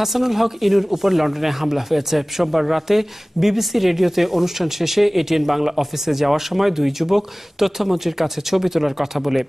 হাসানুল হক ইনুর উপর লন্ডনে হামলা হয়েছে। সোমবার রাতে বিবিসি রেডিওতে অনুষ্ঠান শেষে এটিএন বাংলা অফিসে যাওয়ার সময় দুই যুবক তথ্যমন্ত্রীর কাছে ছবি তোলার কথা বলে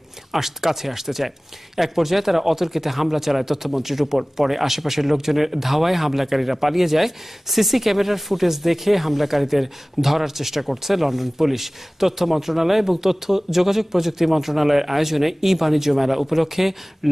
কাছে আসতে চায়। এক পর্যায়ে তারা অতর্কিতে হামলা চালায় তথ্যমন্ত্রীর উপর। পরে আশেপাশের লোকজনের ধাওয়ায় হামলাকারীরা পালিয়ে যায়। সিসি ক্যামেরার ফুটেজ দেখে হামলাকারীদের ধরার চেষ্টা করছে লন্ডন পুলিশ। তথ্য মন্ত্রণালয় এবং তথ্য যোগাযোগ প্রযুক্তি মন্ত্রণালয়ের আয়োজনে ই বাণিজ্য মেলা উপলক্ষে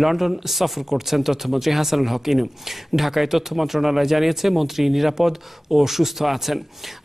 লন্ডন সফর করছেন তথ্যমন্ত্রী হাসানুল হক ইনু। ঢাকায় তথ্য মন্ত্রণালয় জানিয়েছে, মন্ত্রী নিরাপদ ও সুস্থ আছেন।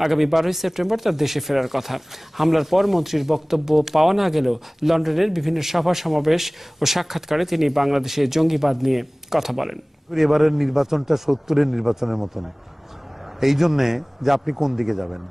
আগামী বারোই সেপ্টেম্বর তার দেশে ফেরার কথা। হামলার পর মন্ত্রীর বক্তব্য পাওয়া না গেলেও লন্ডনের বিভিন্ন সভা সমাবেশ ও সাক্ষাৎকারে তিনি বাংলাদেশে জঙ্গিবাদ নিয়ে কথা বলেন। এবারের নির্বাচনটা সত্তরের নির্বাচনের মতো এই জন্যে যে আপনি কোন দিকে যাবেন?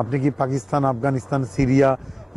আপনি কি পাকিস্তান, আফগানিস্তান, সিরিয়া,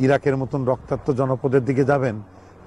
ইরাকের মতন রক্তাক্ত জনপদের দিকে যাবেন?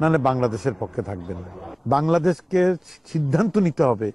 নাহলে বাংলাদেশের পক্ষে থাকবেন বাংলাদেশকে সিদ্ধান্ত নিতে হবে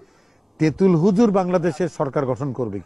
তেতুল হুজুর বাংলাদেশের সরকার গঠন করবে।